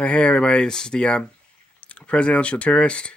Uh, hey everybody, this is the um, Presidential Tourist.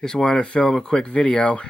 Just wanted to film a quick video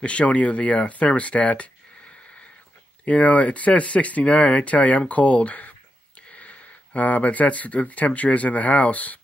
just showing you the uh, thermostat. You know, it says 69, I tell you, I'm cold. Uh, but that's what the temperature is in the house,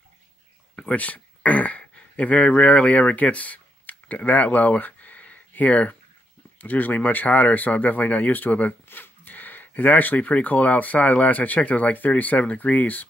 which it very rarely ever gets that low here. It's usually much hotter, so I'm definitely not used to it, but it's actually pretty cold outside. Last I checked, it was like 37 degrees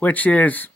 which is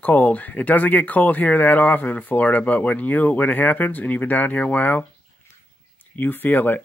cold. It doesn't get cold here that often in Florida, but when you when it happens and you've been down here a while, you feel it.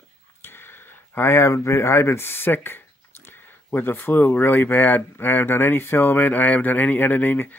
I haven't been I've been sick with the flu really bad. I haven't done any filming, I haven't done any editing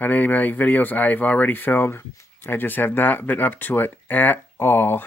on any of my videos I've already filmed. I just have not been up to it at all.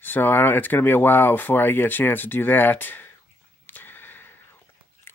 So I don't it's gonna be a while before I get a chance to do that.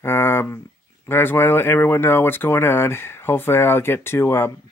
Um I just want to let everyone know what's going on. Hopefully, I'll get to um,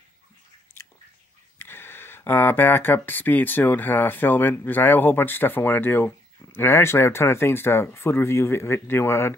uh, back up to speed soon, uh, filming, because I have a whole bunch of stuff I want to do. And I actually have a ton of things to food review do on,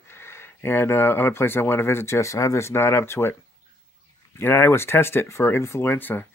and uh, other places I want to visit, just I'm just not up to it. And I was tested for influenza,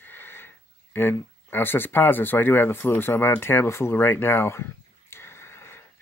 and I was just positive, so I do have the flu, so I'm on Tamiflu right now.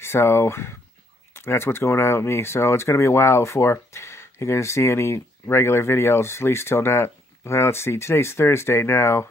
So, that's what's going on with me. So, it's going to be a while before you're to see any regular videos, at least till not, well, let's see, today's Thursday now.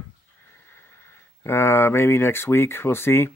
Uh, maybe next week, we'll see.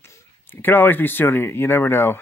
It could always be sooner, you never know.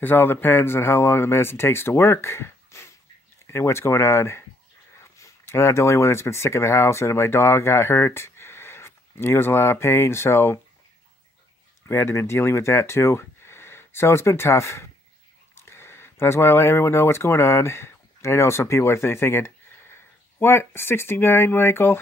It all depends on how long the medicine takes to work and what's going on. I'm not the only one that's been sick in the house, and my dog got hurt. He was in a lot of pain, so we had to been dealing with that too. So it's been tough. But I just want let everyone know what's going on. I know some people are th thinking, what, 69, Michael?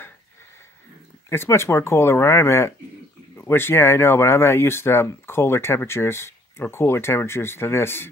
It's much more colder where I'm at. Which, yeah, I know, but I'm not used to um, colder temperatures, or cooler temperatures than this.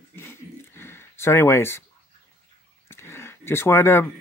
So anyways, just wanted to,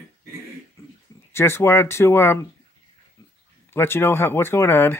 just wanted to um, let you know how, what's going on.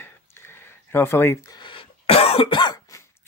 Hopefully,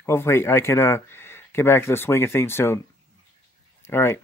hopefully I can uh, get back to the swing of things soon. All right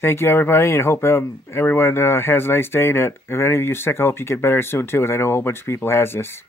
thank you, everybody, and hope um, everyone uh, has a nice day. And if any of you sick, I hope you get better soon, too, and I know a whole bunch of people has this.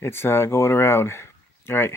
It's uh, going around. All right.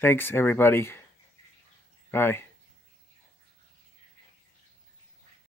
Thanks, everybody. Bye.